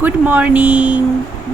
Good morning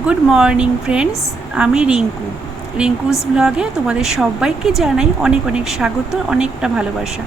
good morning friends আমি রিঙ্কু। রিঙ্কুস ব্লগে তোমাদের সবাইকে জানাই অনেক অনেক স্বাগত, অনেকটা ভালোবাসা।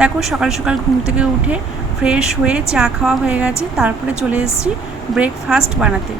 দেখো, সকাল সকাল ঘুম থেকে উঠে ফ্রেশ হয়ে চা খাওয়া হয়ে গেছে, তারপরে চলে এসেছি ব্রেকফাস্ট বানাতে।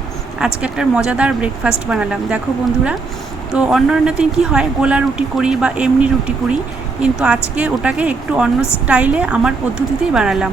আজকে একটা মজাদার ব্রেকফাস্ট বানালাম। দেখো বন্ধুরা, তো অন্য অন্য দিন কী হয়, গোলা রুটি করি বা এমনি রুটি করি, কিন্তু আজকে ওটাকে একটু অন্য স্টাইলে আমার পদ্ধতিতেই বানালাম।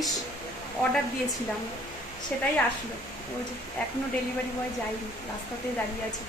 জিনিস অর্ডার দিয়েছিলাম। সেটাই আসলো। ওই যে এখনও ডেলিভারি বয় যায়নি রাস্তাতে দাঁড়িয়ে আছে।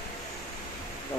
তো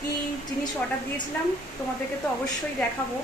কি জিনিস অর্ডার দিয়েছিলাম, তোমাদেরকে তো অবশ্যই দেখাবো।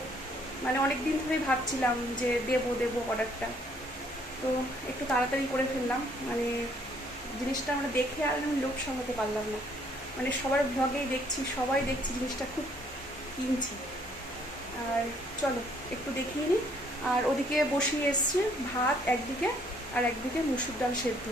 মানে অনেক দিন ধরেই ভাবছিলাম যে দেবো দেবো অর্ডারটা তো একটু তাড়াতাড়ি করে ফেললাম। মানে জিনিসটা আমরা দেখে আর আমি লোক সামলাতে পারলাম না। মানে সবার ব্লগেই দেখছি, সবাই দেখছি জিনিসটা খুব কিনছি। আর চলো, একটু দেখিয়ে নিই। আর ওদিকে বসিয়ে এসছি ভাত, একদিকে আর একদিকে মুসুর ডাল সেদ্ধ।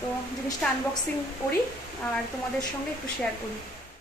তো জিনিসটা আনবক্সিং করি আর তোমাদের সঙ্গে একটু শেয়ার করি।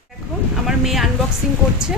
দেখো, আমার মেয়ে আনবক্সিং করছে।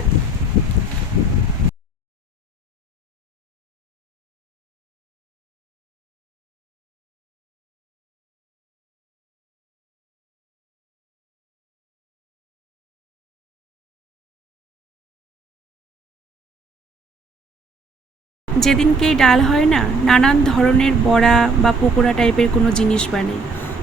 যেদিনকেই ডাল হয় না, নানান ধরনের বড়া বা পকোড়া টাইপের কোনো জিনিস বানাই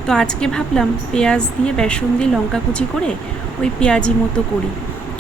তো আজকে ভাবলাম পেঁয়াজ দিয়ে বেসন দিয়ে লঙ্কা কুচি করে ওই পেঁয়াজি মতো করি।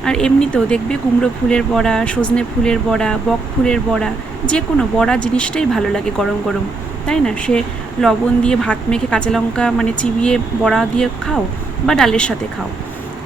আর এমনিতেও দেখবে কুমড়ো ফুলের বড়া, সজনে ফুলের বড়া, বক ফুলের বড়া, যে কোনো বড়া জিনিসটাই ভালো লাগে গরম গরম। তাই না? সে লবণ দিয়ে ভাত মেখে কাঁচা লঙ্কা মানে চিবিয়ে বড়া দিয়ে খাও বা ডালের সাথে খাও।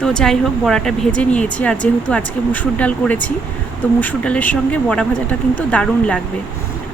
তো যাই হোক, বড়াটা ভেজে নিয়েছি। আর যেহেতু আজকে মুসুর ডাল করেছি তো মুসুর ডালের সঙ্গে বড়া ভাজাটা কিন্তু দারুণ লাগবে।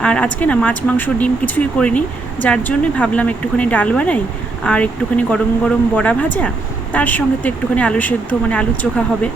আর আজকে না মাছ, মাংস, ডিম কিছুই করিনি, যার জন্যই ভাবলাম একটুখানি ডাল বানাই, আর একটুখানি গরম গরম বড়া ভাজা, তার সঙ্গে তো একটুখানি আলু সেদ্ধ মানে আলু চোখা হবে।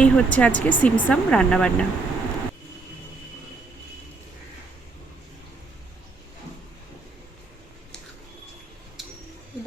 এই হচ্ছে আজকে সিমসাম রান্নাবান্না।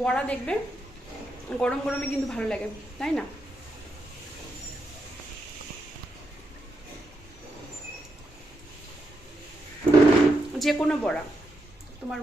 বড়া দেখবে, গরম গরমে কিন্তু ভালো লাগে, তাই না? যে কোনো বড়া। তোমার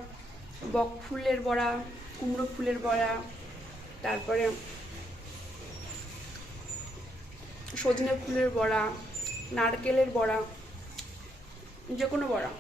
বক ফুলের বড়া, কুমড়ো ফুলের বড়া, তারপরে সজনে ফুলের বড়া, নারকেলের বড়া যে কোনো বড়া।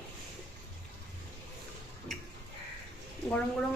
গরম গরম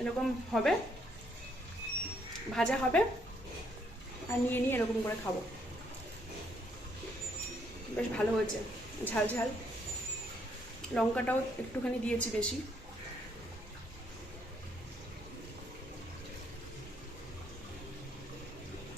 এরকম হবে, ভাজা হবে, আর নিয়ে নিয়ে এরকম করে খাব। বেশ ভালো হয়েছে, ঝাল ঝাল। লঙ্কাটাও একটুখানি দিয়েছি বেশি।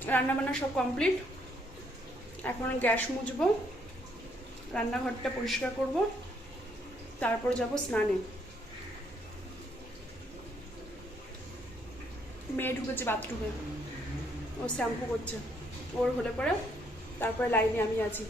রান্নাবান্না সব কমপ্লিট। এখন গ্যাস মুছবো। রান্নাঘরটা পরিষ্কার করব। তারপর যাব স্নানে। মেয়ে ঢুকেছে বাথরুমে। ও শ্যাম্পু করছে। ওর হলে পরে। তারপরে লাইনে আমি আছি।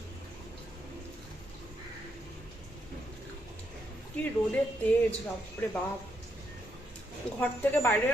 কি রোদের তেজ, বাপরে বাপ। ঘর থেকে বাইরে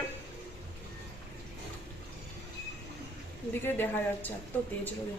দিকে দেখা যাচ্ছে এত তেজ রোদে।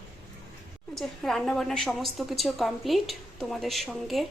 যে রান্না বান্নার সমস্ত কিছু কমপ্লিট তোমাদের সঙ্গে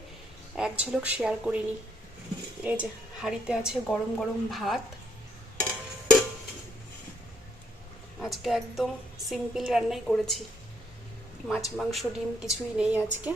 এক ঝলক শেয়ার করে করিনি এই যে হাঁড়িতে আছে গরম গরম ভাত। আজকে একদম সিম্পল রান্নাই করেছি। মাছ, মাংস, ডিম কিছুই নেই আজকে।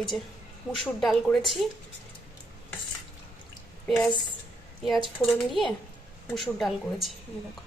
এই যে মুসুর ডাল করেছি। পেঁয়াজ পেঁয়াজ ফোড়ন দিয়ে মুসুর ডাল করেছি। দেখো।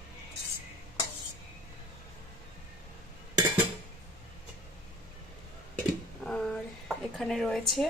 আর এখানে রয়েছে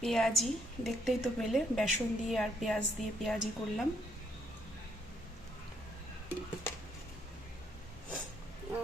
পেঁয়াজি। দেখতেই তো পেলে, বেসন দিয়ে আর পেঁয়াজ দিয়ে পেঁয়াজি করলাম।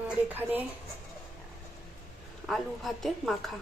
আর এখানে আলু ভাতে মাখা।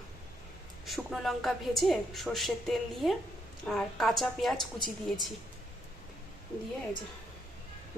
শুকনো লঙ্কা ভেজে সর্ষের তেল দিয়ে আর কাঁচা পেঁয়াজ কুচি দিয়েছি। দিয়ে এই যে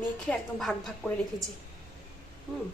মেখে একদম ভাগ ভাগ করে রেখেছি। হুম।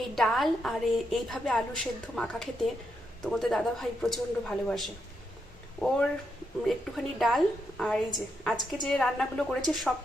এই ডাল আর এইভাবে আলু সেদ্ধ মাখা খেতে তোমাদের দাদা ভাই প্রচণ্ড ভালোবাসে। ওর একটুখানি ডাল আর এই যে আজকে যে রান্নাগুলো করেছে সব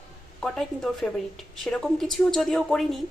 কটাই কিন্তু ওর ফেভারিট সেরকম কিছুও যদিও করিনি,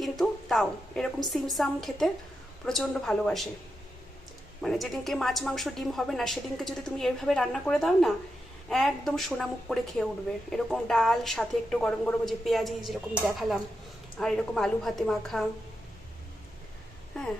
কিন্তু তাও এরকম সিমসাম খেতে প্রচণ্ড ভালোবাসে। মানে যেদিনকে মাছ, মাংস, ডিম হবে না, সেদিনকে যদি তুমি এইভাবে রান্না করে দাও না, একদম সোনামুখ করে খেয়ে উঠবে। এরকম ডাল, সাথে একটু গরম গরম যে পেঁয়াজি যেরকম দেখালাম, আর এরকম আলু ভাতে মাখা। হ্যাঁ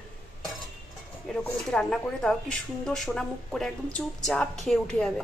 এরকম যদি রান্না করে দাও, কি সুন্দর সোনামুখ করে একদম চুপচাপ খেয়ে উঠে যাবে।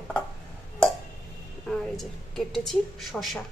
আর এই যে কেটেছি শশা।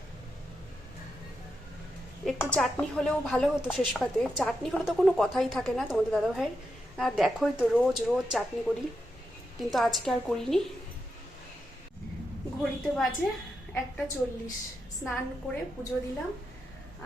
একটু চাটনি হলেও ভালো হতো শেষ পাতে। চাটনি হলে তো কোনো কথাই থাকে না তোমাদের দাদা ভাইয়ের আর দেখোই তো রোজ রোজ চাটনি করি, কিন্তু আজকে আর করিনি। ঘড়িতে বাজে একটা চল্লিশ। স্নান করে পুজো দিলাম,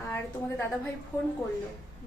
আর তোমাদের দাদাভাই ফোন করল।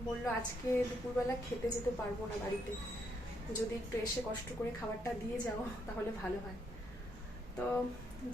বলল, আজকে দুপুরবেলা খেতে যেতে পারব না বাড়িতে। যদি একটু এসে কষ্ট করে খাবারটা দিয়ে যাও, তাহলে ভালো হয়। তো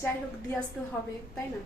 যাই হোক, দিয়ে আসতে হবে, তাই না?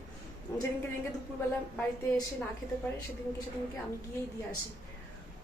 যেদিনকে যেদিনকে দুপুরবেলা বাড়িতে এসে না খেতে পারে, সেদিনকে সেদিনকে আমি গিয়েই দিয়ে আসি।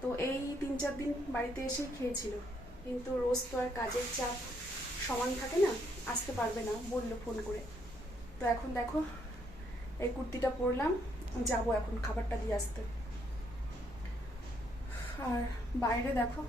তো এই তিন চার দিন বাড়িতে এসেই খেয়েছিল। কিন্তু রোজ তো আর কাজের চাপ সমান থাকে না, আসতে পারবে না, বলল ফোন করে। তো এখন দেখো, এই কুর্তিটা পরলাম, যাব এখন খাবারটা দিয়ে আসতে। আর বাইরে দেখো,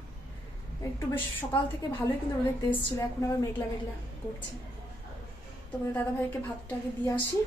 একটু বেশ সকাল থেকে ভালোই কিন্তু রোদের তেজ ছিল, এখন আবার মেঘলা মেঘলা করছে। তোমাদের দাদা ভাইকে ভাতটা আগে দিয়ে আসি,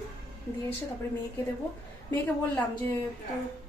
দিয়ে এসে তারপরে মেয়েকে দেবো। মেয়েকে বললাম যে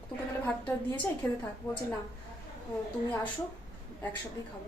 তোকে তাহলে ভাতটা দিয়ে যাই খেতে থাক। বলছে, না। তুমি আসো, একসাথেই খাব।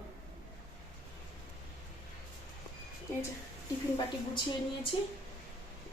এই যে টিফিন বাটি গুছিয়ে নিয়েছি।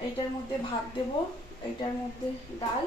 এইটার মধ্যে ভাত দেব, এইটার মধ্যে ডাল,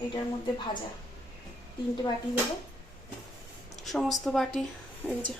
এইটার মধ্যে ভাজা। তিনটে বাটি দেবো সমস্ত বাটি, এই যে,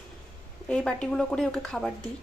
এই বাটিগুলো করে ওকে খাবার দিই।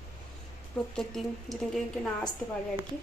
প্রত্যেক দিন যেদিনকে না আসতে পারে আর কি।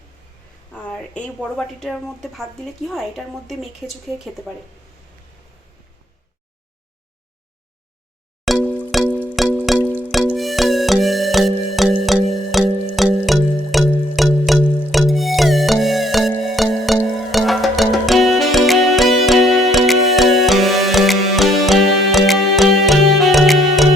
আর এই বড় বাটিটার মধ্যে ভাত দিলে কি হয়? এটার মধ্যে মেখে চুখে খেতে পারে।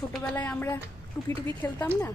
ছোটবেলায় আমরা টুকি টুকি খেলতাম না?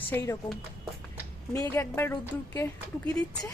সেই রকম। মেঘ একবার রোদ্দুরকে টুকি দিচ্ছে,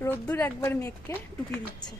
রোদ্দুর একবার মেঘকে টুকি দিচ্ছে।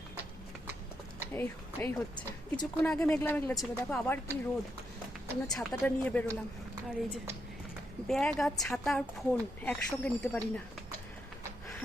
এই এই হচ্ছে। কিছুক্ষণ আগে মেঘলা মেঘলা ছিল। দেখো আবার কি রোদ। আমরা ছাতাটা নিয়ে বেরোলাম। আর এই যে ব্যাগ আর ছাতা আর ফোন একসঙ্গে নিতে পারি না।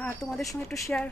আর তোমাদের সঙ্গে একটু শেয়ার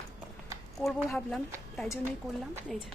করব ভাবলাম, তাই জন্যই করলাম। এই যে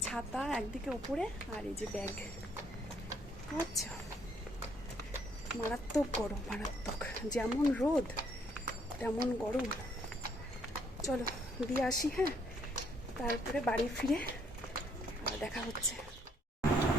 ছাতা একদিকে ওপরে আর এই যে ব্যাগ। আচ্ছা মারাত্মক গরম, মারাত্মক। যেমন রোদ, তেমন গরম। চলো, দিয়ে আসি হ্যাঁ? তারপরে বাড়ি ফিরে দেখা হচ্ছে।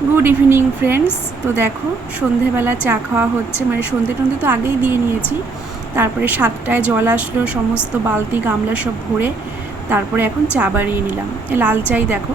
গুড ইভিনিং ফ্রেন্ডস তো দেখো, সন্ধেবেলা চা খাওয়া হচ্ছে। মানে সন্ধে টন্ধে তো আগেই দিয়ে নিয়েছি। তারপরে সাতটায় জল আসলো, সমস্ত বালতি, গামলা সব ভরে। তারপরে এখন চা বানিয়ে নিলাম। লাল চাই দেখো।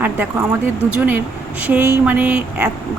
আর দেখো, আমাদের দুজনের সেই মানে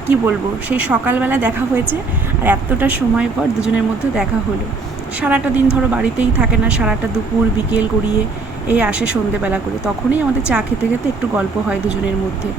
কি বলব, সেই সকালবেলা দেখা হয়েছে আর এতটা সময় পর দুজনের মধ্যে দেখা হলো। সারাটা দিন ধরো বাড়িতেই থাকে না, সারাটা দুপুর বিকেল গড়িয়ে এই আসে সন্ধেবেলা করে। তখনই আমাদের চা খেতে খেতে একটু গল্প হয় দুজনের মধ্যে।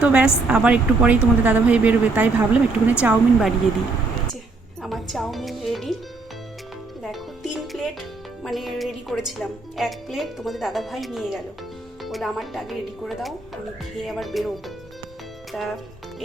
তো ব্যাস, আবার একটু পরেই তোমাদের দাদাভাই বেরোবে, তাই ভাবলাম একটুখানি চাউমিন বাড়িয়ে দিই। আমার চাউমিন রেডি দেখো, তিন প্লেট মানে রেডি করেছিলাম। এক প্লেট তোমাদের দাদাভাই নিয়ে গেল। বলে, আমারটা আগে রেডি করে দাও, আমি খেয়ে আবার বেরোবো। তা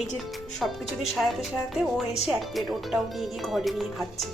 এই যে সব কিছু দিয়ে সাজাতে সাজাতে ও এসে এক প্লেট ওরটাও নিয়ে গিয়ে ঘরে নিয়ে খাচ্ছে।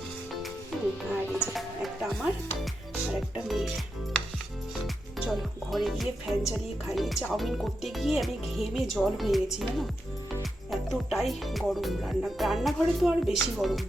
আর এই যে একটা আমার, আর একটা মেয়ের। চলো, ঘরে গিয়ে ফ্যান চালিয়ে খাই। এই চাউমিন করতে গিয়ে আমি ঘেমে জল হয়ে গেছি, জানো? এতটাই গরম। রান্না, রান্নাঘরে তো আর বেশি গরম।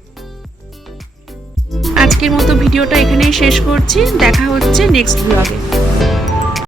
আজকের মতো ভিডিওটা এখানেই শেষ করছি। দেখা হচ্ছে নেক্সট ব্লগে